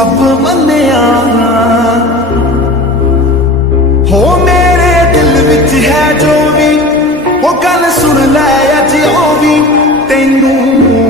ਰੱਬ ਮੰਨਿਆ ਹੋ ਮੇਰੇ ਦਿਲ ਵਿੱਚ ਹੈ ਜੋ ਵੀ, ਉਹ ਗੱਲ ਸੁਣ ਲੈ ਅੱਜ ਉਹ ਵੀ। ਤੈਨੂੰ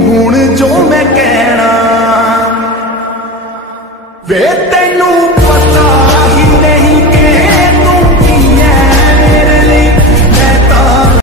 ਹੁਣ ਜੋ ਮੈਂ ਕਹਿਣਾ ਵੇ, ਤੈਨੂੰ